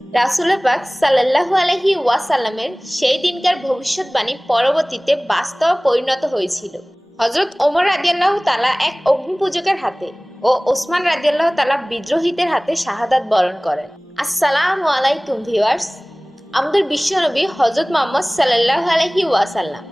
রাসুল পাক সাল্লাহু আলহি ওয়াসাল্লামের সেই দিনকার ভবিষ্যৎবাণী পরবর্তীতে বাস্তব পরিণত হয়েছিল। হজরত ওমর রাদিয়াল্লাহ তালা এক হাতে ও ওসমান রাদিয়াল্লাহ তালা বিদ্রোহীদের হাতে শাহাদাত বরণ করেন। আসসালামু আলাইকুম ভিউয়ার্স, আমাদের বিশ্বনবী হজরত মোহাম্মদ সাল্লাহ আলহি ওয়াসাল্লাম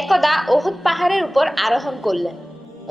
একদা ওহুদ পাহাড়ের উপর আরোহণ করলেন।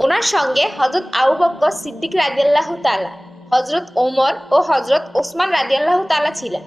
ওনার সঙ্গে হজরত আবু বক্কর সিদ্দিক রাদিয়াল্লাহ তালা হজরত ওমর ও হজরত ওসমান রাদিয়াল্লাহ তালা ছিলেন।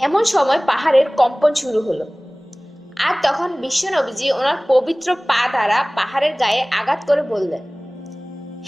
এমন সময় পাহাড়ের কম্পন শুরু হলো। আর তখন বিশ্বনবীজি ওনার পবিত্র পা দ্বারা পাহাড়ের গায়ে আঘাত করে বললেন,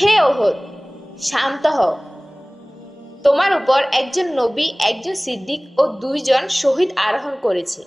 হে ওহদ, শান্ত হও। তোমার উপর একজন নবী, একজন সিদ্দিক ও দুইজন শহীদ আরোহণ করেছে।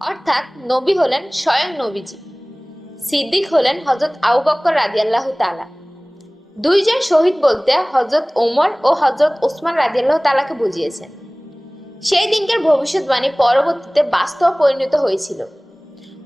অর্থাৎ নবী হলেন স্বয়ং নবীজি। সিদ্দিক হলেন হজরত আবু বক্কর রাদিয়াল্লাহ তালা দুইজন শহীদ বলতে হজরত ওমর ও হজরত ওসমান রাদিয়াল্লাহ তালাকে বুঝিয়েছেন। সেই দিনকার ভবিষ্যৎবাণী পরবর্তীতে বাস্তব পরিণত হয়েছিল।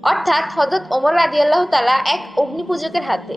অর্থাৎ হজরত ওমর রাদিয়াল্লাহ তালা এক অগ্নিপূজকের হাতে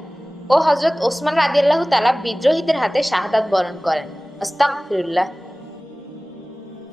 ও হজরত ওসমান রাদিয়াল্লাহ তালা বিদ্রোহীদের হাতে শাহাদাত বরণ করেন। আস্তাগফিরুল্লাহ।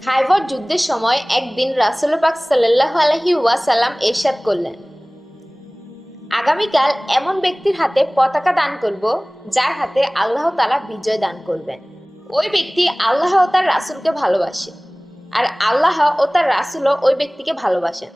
খাইবর যুদ্ধের সময় একদিন রাসুল পাক সাল্লাহ আলহি ওয়াসাল্লাম এরশাদ করলেন। আগামীকাল এমন ব্যক্তির হাতে পতাকা দান করব, যার হাতে আল্লাহ তালা বিজয় দান করবেন। ওই ব্যক্তি আল্লাহ ও তার রাসুলকে ভালোবাসে, আর আল্লাহ ও তার রাসুলও ওই ব্যক্তিকে ভালোবাসেন।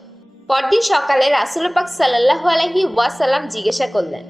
পরদিন সকালে রাসুল পাক সাল্লাহ আলহি ওয়াসাল্লাম জিজ্ঞাসা করলেন,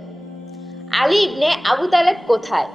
আলী ইবনে আবু তালেব কোথায়?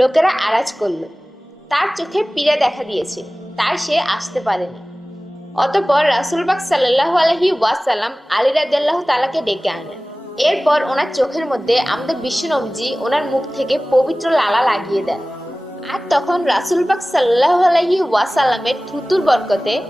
লোকেরা আরাজ করল, তার চোখে পীড়া দেখা দিয়েছে, তাই সে আসতে পারেনি। অতপর রাসুল পাক সাল্লাহ আলহি ওয়াসাল্লাম আলী রাদিয়াল্লাহ তালাকে ডেকে আনলেন এরপর ওনার চোখের মধ্যে আমাদের বিশ্বনবজি ওনার মুখ থেকে পবিত্র লালা লাগিয়ে দেন। আর তখন রাসুল পাক সাল্লাহ আলহি ওয়াসাল্লামের থুতুর বরকতে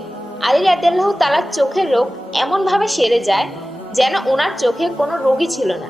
আলী রাদিয়াল্লাহ তালার চোখের রোগ এমনভাবে সেরে যায় যেন ওনার চোখে কোনো রোগী ছিল না।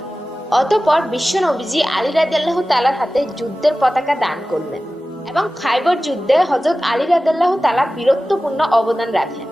অতপর বিশ্বনবীজি আলী রাদিয়াল্লাহ তালার হাতে যুদ্ধের পতাকা দান করলেন এবং খাইবর যুদ্ধে হজরত আলী রাদিয়াল্লাহ তালা বীরত্বপূর্ণ অবদান রাখেন।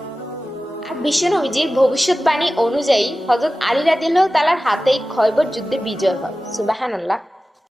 বিশ্বনবীজির ভবিষ্যৎবাণী অনুযায়ী হজরত আলী রাদিল্লাহ তালার হাতেই খয়বর যুদ্ধে বিজয় হয়। সুবাহান আল্লাহ